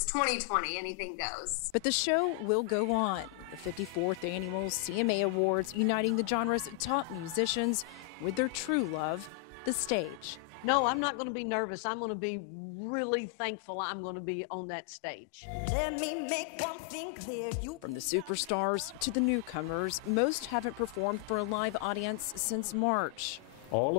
It's 2020, anything goes. But the show will go on. The 54th annual CMA Awards uniting the genre's top musicians with their true love, the stage. No, I'm not going to be nervous. I'm going to be really thankful I'm going to be on that stage. Let me make one thing clear. You From the superstars to the newcomers, most haven't performed for a live audience since March. All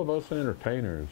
of us entertainers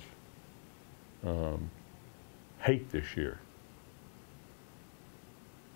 um, hate this year.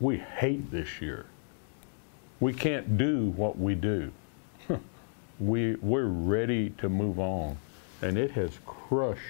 We hate this year. We can't do what we do. we, we're ready to move on. And it has crushed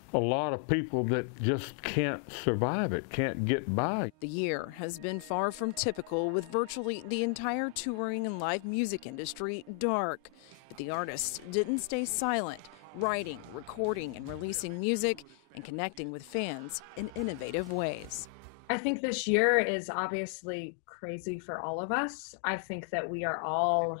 a lot of people that just can't survive it, can't get by. The year has been far from typical, with virtually the entire touring and live music industry dark. But the artists didn't stay silent, writing, recording, and releasing music and connecting with fans in innovative ways. I think this year is obviously crazy for all of us. I think that we are all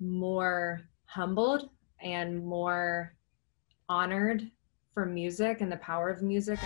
more humbled and more honored for music and the power of music.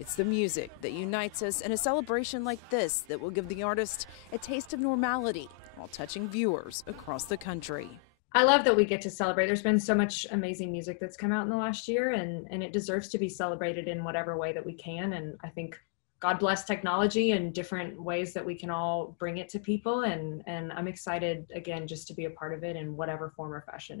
It's the music that unites us in a celebration like this that will give the artist a taste of normality while touching viewers across the country. I love that we get to celebrate. There's been so much amazing music that's come out in the last year and and it deserves to be celebrated in whatever way that we can and I think God bless technology and different ways that we can all bring it to people. And, and I'm excited again just to be a part of it in whatever form or fashion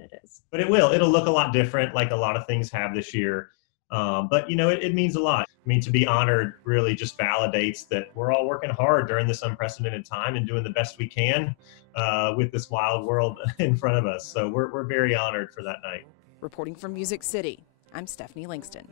it is. But it will. It'll look a lot different, like a lot of things have this year. Um, but you know, it, it means a lot. I mean, to be honored really just validates that we're all working hard during this unprecedented time and doing the best we can uh, with this wild world in front of us. So we're, we're very honored for that night. Reporting from Music City, I'm Stephanie Langston.